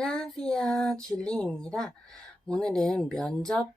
안녕하세요. 줄리입니다. 오늘은 면접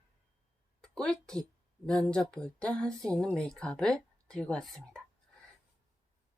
꿀팁, 면접 볼 때 할 수 있는 메이크업을 들고 왔습니다.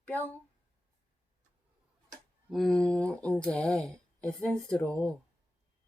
뿅! 음, 이제 에센스로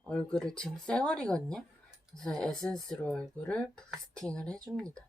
얼굴을 지금 쌩얼이거든요. 그래서 에센스로 얼굴을 부스팅을 해줍니다.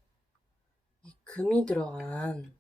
이 금이 들어간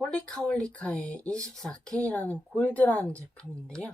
홀리카홀리카의 24K라는 골드라는 제품인데요.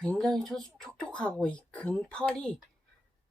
굉장히 초- 촉촉하고 이 금펄이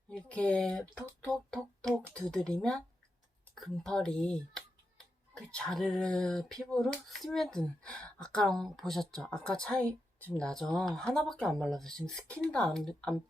이렇게 톡톡톡톡 두드리면 금펄이 그 자르르 피부로 스며드는 아까랑 보셨죠? 아까 차이 좀 나죠? 하나밖에 안 발라서 지금 스킨도 안, 안,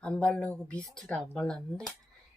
안 바르고 미스트도 안 발랐는데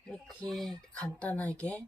이렇게 간단하게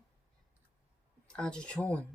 아주 좋은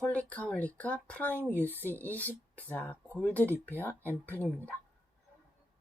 홀리카 홀리카 프라임 유스 24 골드 리페어 앰플입니다.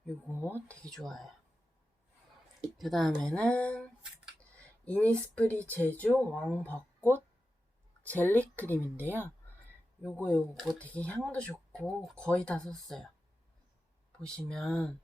이거 되게 좋아요. 그 다음에는 이니스프리 제주 왕벚꽃 젤리 크림인데요. 요거 요거 되게 향도 좋고 거의 다 썼어요. 보시면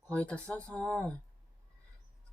거의 다 써서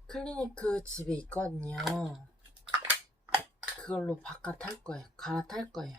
클리니크 집에 있거든요. 그걸로 바깥 할 거예요. 갈아탈 거예요.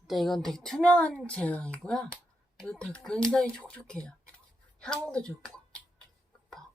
근데 이건 되게 투명한 제형이고요. 이거 되게 굉장히 촉촉해요. 향도 좋고.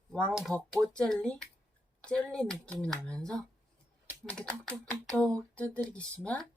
왕벚꽃 젤리? 젤리 느낌이 나면서 이렇게 톡톡톡톡 두드리시면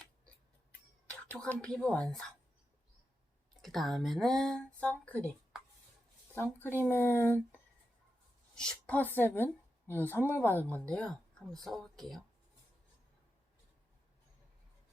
촉촉한 피부 완성. 그 다음에는 선크림. 선크림은 슈퍼세븐? 이거 선물 받은 건데요. 한번 써볼게요.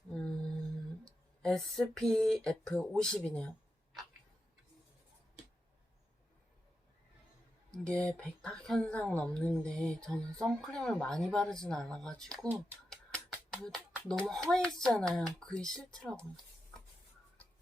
음, SPF 50이네요. 이게 백탁 현상 넘는데 저는 선크림을 많이 바르진 않아가지고 너무 허해지잖아요. 그게 싫더라고요.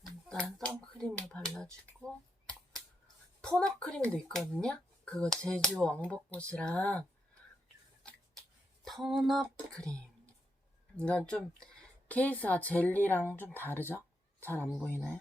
일단 선크림을 발라주고 토너 크림도 있거든요. 그거 제주 왕벚꽃이랑 턴업 크림. 이건 좀 케이스가 젤리랑 좀 다르죠? 잘 안 보이나요?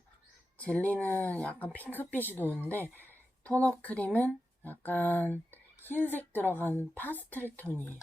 젤리는 약간 핑크빛이 도는데 톤업 크림은 약간 흰색 들어간 파스텔 톤이에요.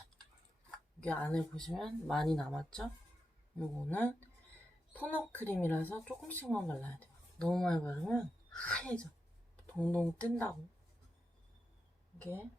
이게 안에 보시면 많이 남았죠? 요거는 톤업 크림이라서 조금씩만 발라야 돼요. 너무 많이 바르면 하얘져. 동동 뜬다고. 이게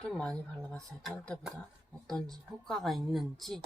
좀 많이 발라봤어요. 딴 때보다. 어떤지, 효과가 있는지.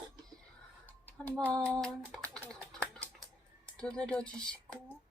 한번 톡톡톡톡 두드려 주시고.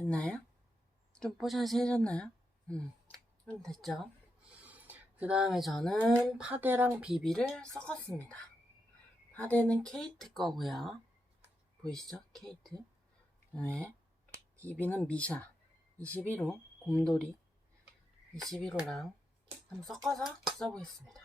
됐나요? 좀 뽀샤시 해졌나요? 음, 좀 됐죠? 그 다음에 저는 파데랑 비비를 섞었습니다. 파데는 케이트 거고요. 보이시죠? 케이트. 그다음에 비비는 미샤 21호 곰돌이 21호랑 한번 섞어서 써보겠습니다.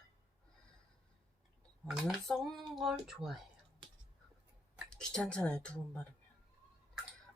저는 섞는 걸 좋아해요. 귀찮잖아요, 두 번 바르면.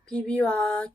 비비와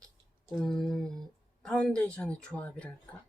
음, 파운데이션의 조합이랄까?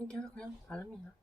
해서 그냥 바릅니다.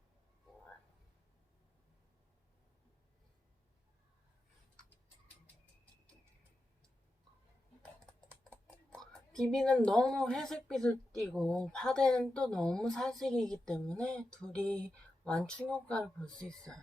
비비는 너무 회색빛을 띠고 파데는 또 너무 살색이기 때문에 둘이 완충 효과를 볼 수 있어요.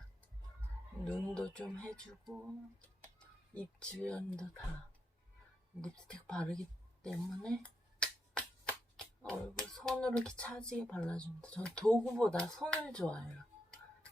눈도 좀 해주고 입 주변도 다 립스틱 바르기 때문에 얼굴 손으로 이렇게 차지게 발라줍니다. 전 도구보다 손을 좋아해요.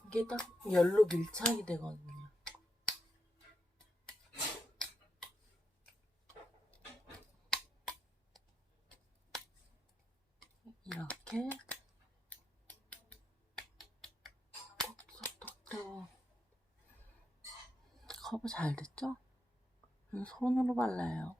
이게 딱 열로 밀착이 되거든요. 이렇게 톡톡톡톡 커버 잘 됐죠? 손으로 발라요.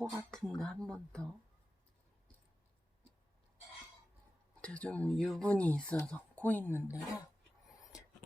코 같은데 한번 더. 좀 유분이 있어서 코 있는 데가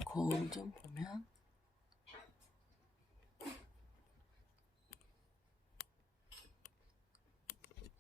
거울 좀 보면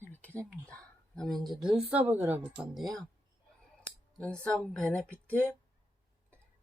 이렇게 됩니다. 그다음에 이제 눈썹을 그려볼 건데요. 눈썹 베네피트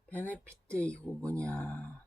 베네피트 이거 뭐냐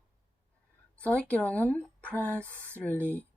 써있기로는 프레슬리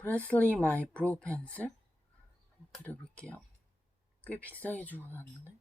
프레슬리 마이 브로우 펜슬 그려볼게요. 꽤 비싸게 주고 샀는데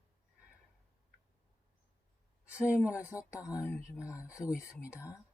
수혜물을 썼다가 요즘은 안 쓰고 있습니다.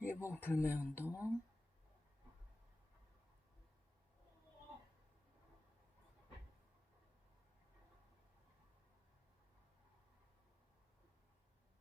일본 불매운동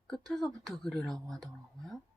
끝에서부터 그리라고 하더라고요.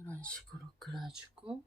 이런 식으로 그려주고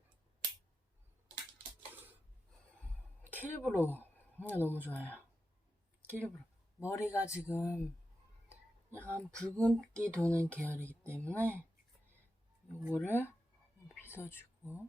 킬브로우 이거 너무 좋아요. 킬브로우 머리가 지금 약간 붉은기 도는 계열이기 때문에 이거를 빗어주고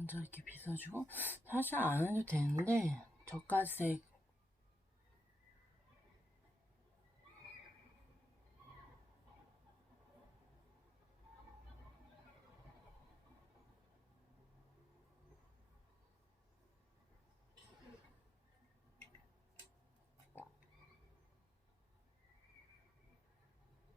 먼저 이렇게 빗어주고 사실 안 해도 되는데 젓갈색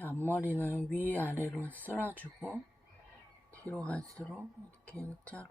앞머리는 위아래로 쓸어주고 뒤로 갈수록 이렇게 일자로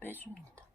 빼줍니다.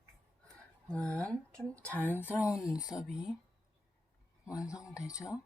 그러면 좀 자연스러운 눈썹이 완성되죠.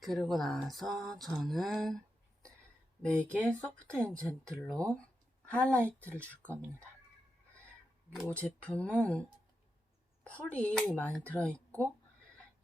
그리고 나서 저는 맥의 소프트 앤 젠틀로 하이라이트를 줄 겁니다. 이 제품은 펄이 많이 들어있고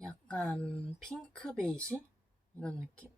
약간 핑크 베이지? 이런 느낌?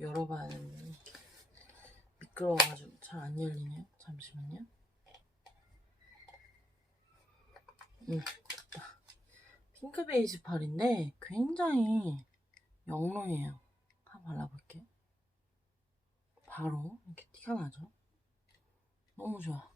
열어봐야 되는데 미끄러워가지고 잘 안 열리네요. 잠시만요. 음 핑크 베이지 펄인데 굉장히 영롱해요. 한번 발라볼게요. 바로 이렇게 티가 나죠? 너무 좋아.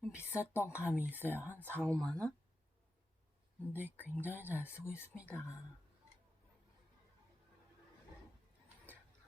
좀 비쌌던 감이 있어요. 한 4, 5만원? 근데 굉장히 잘 쓰고 있습니다.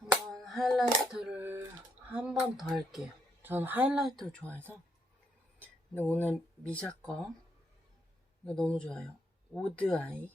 한번 하이라이터를 한 번 더 할게요. 저는 하이라이터를 좋아해서. 근데 오늘 미샤 거 이거 너무 좋아요. 오드 아이.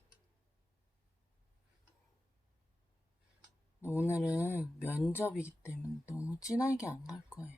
오늘은 면접이기 때문에 너무 진하게 안 갈 거예요.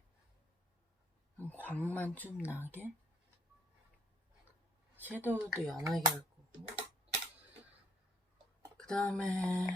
광만 좀 나게. 섀도우도 연하게 할 거고. 그 다음에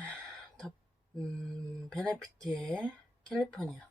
음, 베네피트의 캘리포니아.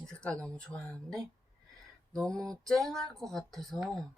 이 색깔 너무 좋아하는데 너무 쨍할 것 같아서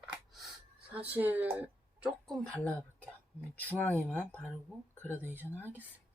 사실 조금 발라볼게요. 중앙에만 바르고 그라데이션을 하겠습니다.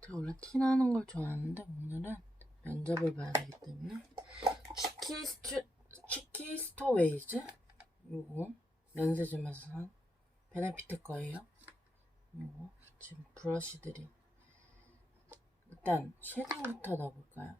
제가 원래 티나는 걸 좋아하는데 오늘은 면접을 봐야 되기 때문에. 치키스토, 치키 스토웨이즈? 요거. 면세점에서 산 베네피트 거예요. 요거. 지금 브러쉬들이. 일단 쉐딩부터 넣어볼까요?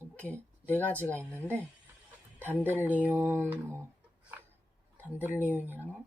이렇게 네 가지가 있는데 단델리온 뭐 단델리온이랑.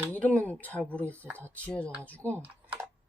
네, 이름은 잘 모르겠어요. 다 지워져가지고.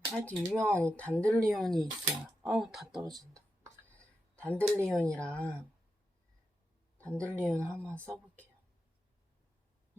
하여튼 유명한 이 단델리온이 있어요. 아우 다 떨어진다 단델리온이랑 단델리온 한번 써볼게요.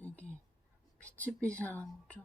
여기 피치빛이랑 좀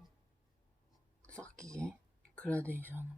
섞이게 그라데이션으로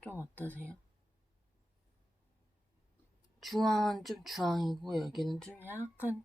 좀 어떠세요? 중앙은 좀 주황이고 여기는 좀 약간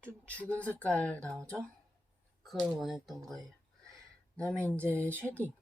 좀 죽은 색깔 나오죠? 그걸 원했던 거예요. 그 다음에 이제 쉐딩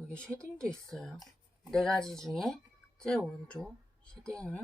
여기 쉐딩도 있어요. 네 가지 중에 제일 오른쪽 쉐딩을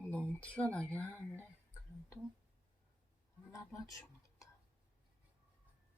어, 너무 티가 나긴 하는데 그래도 발라봐 줍니다.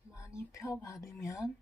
많이 펴 바르면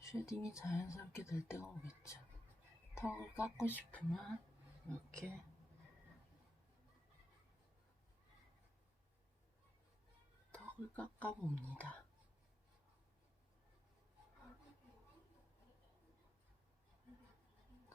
쉐딩이 자연스럽게 될 때가 오겠죠. 턱을 깎고 싶으면 이렇게 턱을 깎아봅니다.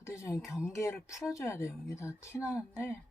그 대신 경계를 풀어줘야 돼요. 여기 다 티나는데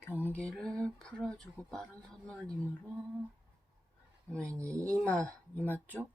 경계를 풀어주고 빠른 손놀림으로 그러면 이제 이마 이마 쪽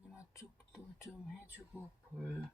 이마 쪽도 좀 해주고 볼,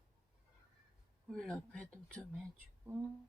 볼 옆에도 좀 해주고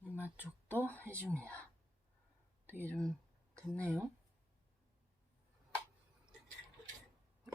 이마 쪽도 해줍니다. 되게 좀 됐네요.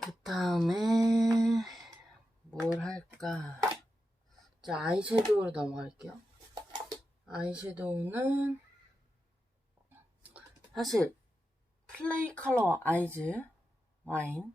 그 다음에 뭘 할까? 자, 아이섀도우로 넘어갈게요. 아이섀도우는 사실 플레이 컬러 아이즈 와인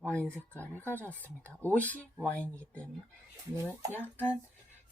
와인 색깔을 가져왔습니다. 옷이 와인이기 때문에 오늘은 약간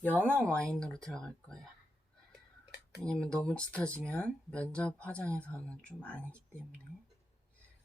연한 와인으로 들어갈 거예요. 왜냐면 너무 짙어지면 면접 화장에서는 좀 아니기 때문에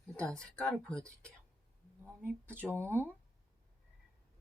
일단 색깔을 보여드릴게요. 너무 이쁘죠?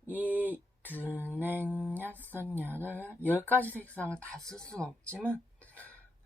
이 둘, 넷, 여섯, 여덟, 열 가지 색상을 다 쓸 수는 없지만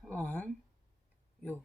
한번 요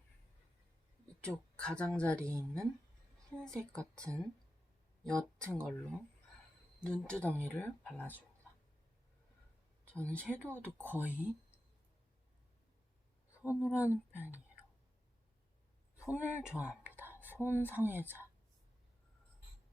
이쪽 가장자리에 있는 흰색 같은 옅은 걸로 눈두덩이를 발라줍니다. 저는 섀도우도 거의 손으로 하는 편이에요. 손을 좋아합니다. 손 성애자.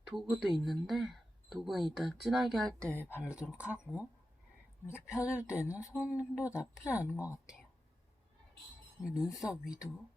도구도 있는데 도구는 일단 진하게 할 때 바르도록 하고 이렇게 펴줄 때는 손도 나쁘지 않은 것 같아요. 눈썹 위도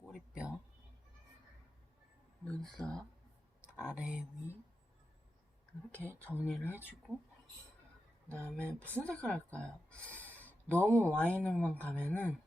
꼬리뼈 눈썹 아래 위 이렇게 정리를 해주고 그 다음에 무슨 색깔 할까요? 너무 와인으로만 가면은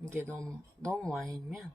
이게 너무 너무 와인이면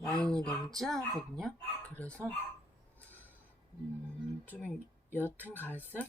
와인이 너무 진하거든요. 그래서 음, 좀 옅은 갈색,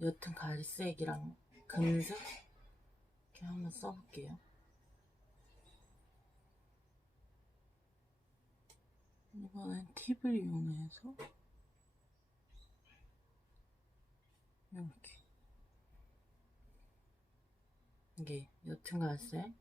옅은 갈색이랑 금색? 이렇게 한번 써볼게요. 이번엔 팁을 이용해서 이렇게. 이게 옅은 갈색?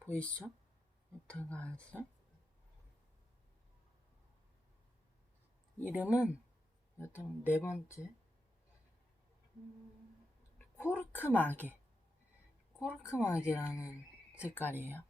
보이시죠? 옅은 갈색 이름은 여튼 네 번째? 음, 코르크 마개 코르크 마개라는 색깔이에요.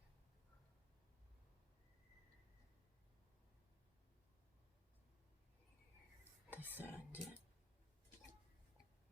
됐어요 이제.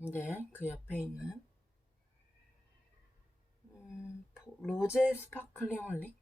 이제 그 옆에 있는 음, 로제 스파클링 홀릭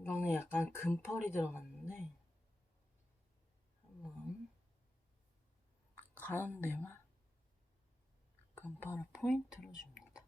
이거는 약간 금펄이 들어갔는데 한번 가는 데만 금펄을 포인트로 줍니다.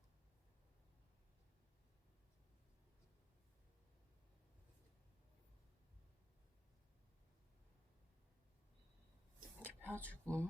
이렇게 펴주고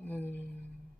음,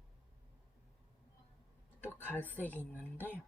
또 갈색이 있는데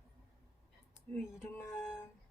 이 이름은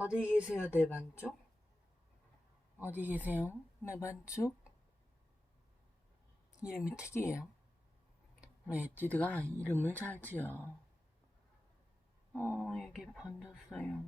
어디 계세요, 내 반쪽? 어디 계세요, 내 반쪽? 이름이 특이해요. 에뛰드가 이름을 잘 지어. 어, 여기 번졌어요.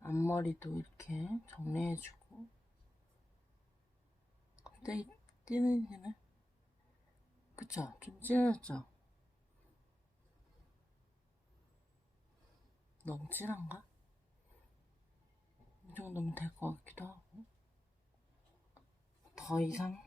앞머리도 이렇게 정리해주고. 갑자기 진해지네. 그쵸? 좀 진해졌죠? 너무 진한가? 이 정도면 될 것 같기도 하고. 더 이상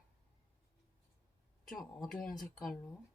좀 어두운 색깔로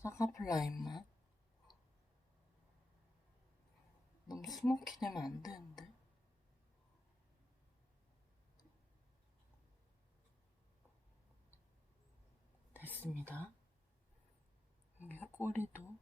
쌍꺼풀 라인만 너무 스모키 되면 안 되는데. 됐습니다. 여기 꼬리도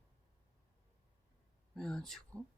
외워주고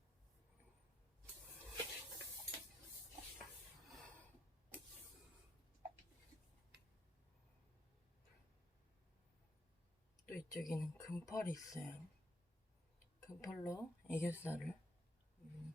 또 이쪽에는 금펄이 있어요. 금펄로 애교살을 음,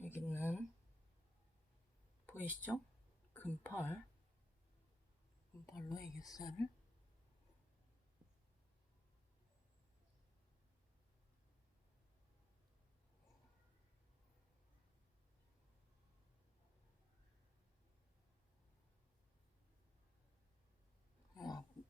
여기는 보이시죠? 금펄 금펄로 애교살을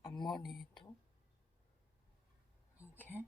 앞- 앞머리에도 이렇게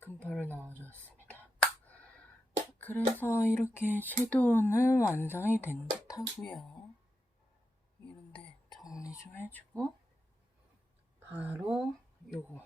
금펄을 넣어주었습니다. 그래서 이렇게 섀도우는 완성이 된 듯 하고요. 이런데 정리 좀 해주고 바로 요거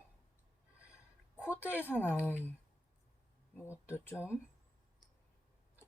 코드에서 나온 요것도 좀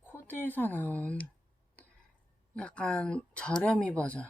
코드에서 나온 약간 저렴이 버전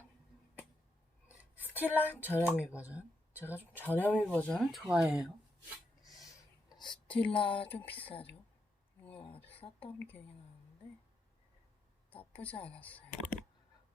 스틸라 저렴이 버전 제가 좀 저렴이 버전을 좋아해요. 스틸라 좀 비싸죠? 이거 아주 쌌던 기억이 나는데 나쁘지 않았어요.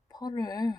펄을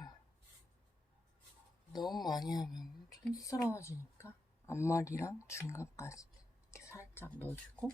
너무 많이 하면 촌스러워지니까 앞머리랑 중간까지 이렇게 살짝 넣어주고.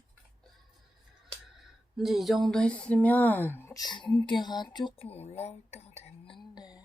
이제 이 정도 했으면 주근깨가 조금 올라올 때가 됐는데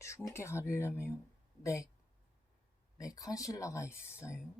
주근깨 가리려면 맥, 맥 컨실러가 있어요.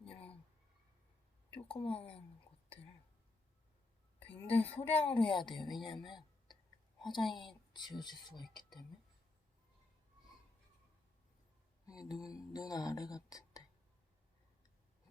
이런 조그마한 것들 굉장히 소량으로 해야 돼요. 왜냐면 화장이 지워질 수가 있기 때문에. 여기 눈, 눈 아래 같은데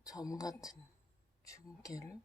점 같은 주근깨를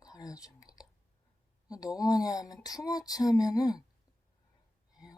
가려줍니다. 너무 많이 하면 투머치 하면은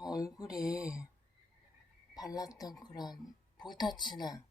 얼굴에 발랐던 그런 볼타치나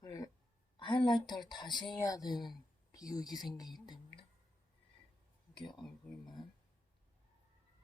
그 하이라이터를 다시 해야 되는 비극이 생기기 때문에 이게 얼굴만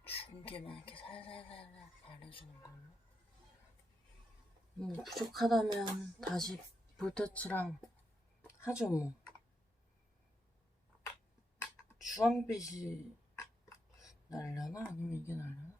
주근깨만 이렇게 살살살살 바르주는 걸로. 뭐 부족하다면 다시 볼터치랑 하죠 뭐 주황빛이 날려나? 아니면 이게 날려나?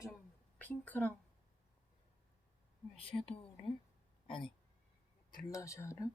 좀 핑크랑 섀도우를? 아니 블러셔를?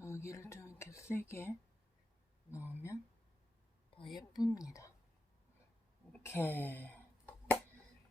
여기를 좀 이렇게 세게 넣으면 더 예쁩니다. 오케이.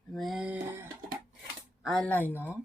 그다음에 아이라이너.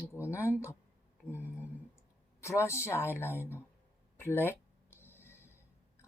이거는 더 음, 브러쉬 아이라이너. 블랙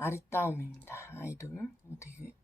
아리따움입니다 아이돌 이거 되게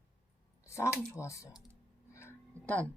싸고 좋았어요 일단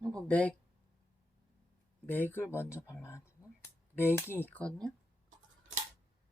이거 맥 맥을 먼저 발라야 되나? 맥이 있거든요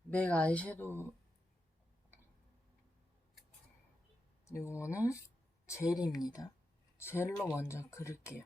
맥 아이섀도우 이거는 젤입니다 젤로 먼저 그릴게요.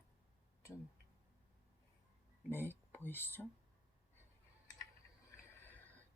좀, 맥 보이시죠?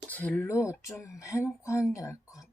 젤로 좀 해놓고 하는 게 나을 것 같아.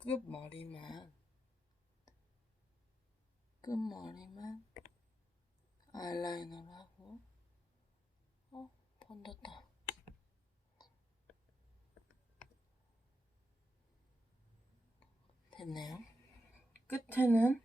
끝머리만 끝머리만 아이라이너를 하고 어? 번졌다 됐네요 끝에는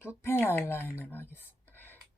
붓펜 아이라이너로 하겠습니다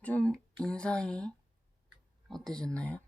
좀 인상이 어때졌나요?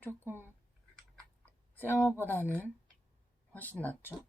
조금 생얼보다는 훨씬 낫죠?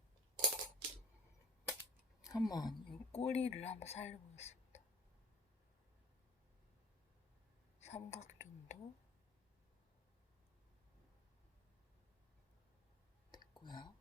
한번 이 꼬리를 한번 살려보겠습니다. 삼각 정도 됐고요.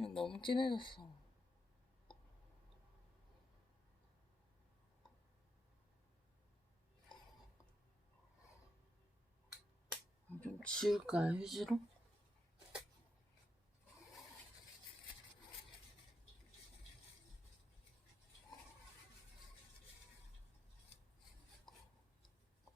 이거 너무 진해졌어. 좀 지울까요, 휴지로?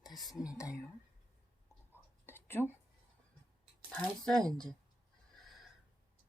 됐습니다요. 됐죠? 다 했어요, 이제.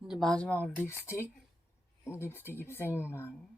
이제 마지막으로 립스틱. 립스틱 입생망.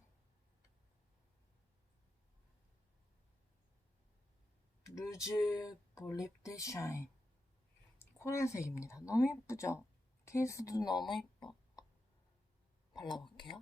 루즈 볼립드 샤인. 코랄색입니다. 너무 예쁘죠? 케이스도 너무 예뻐. 발라볼게요.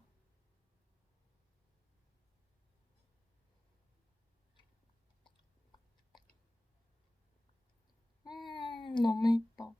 음, 너무 예뻐.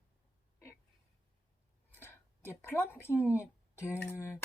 이게 플럼핑이 될,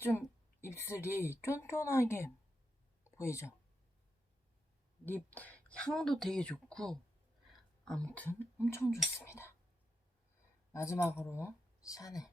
좀 입술이 쫀쫀하게 보이죠? 립 향도 되게 좋고, 아무튼 엄청 좋습니다. 마지막으로 샤넬.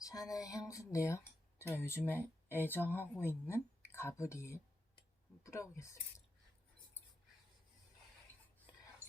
샤넬 향수인데요. 제가 요즘에 애정하고 있는 가브리엘 뿌려보겠습니다.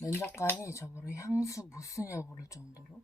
면접관이 저보고 향수 못 쓰냐고 그럴 정도로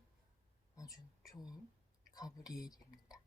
아주 좋은 가브리엘입니다.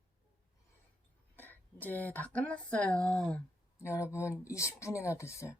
이제 다 끝났어요. 여러분 20분이나 됐어요.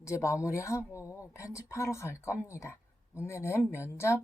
이제 마무리하고 편집하러 갈 겁니다. 오늘은 면접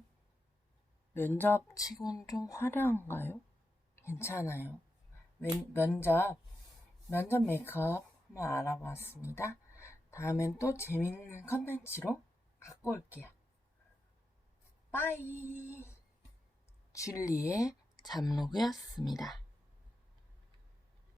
면접 치곤 좀 화려한가요? 괜찮아요. 면, 면접 면접 메이크업 한번 알아봤습니다. 다음엔 또 재밌는 컨텐츠로 갖고 올게요. 빠이! 줄리의 잠로그였습니다.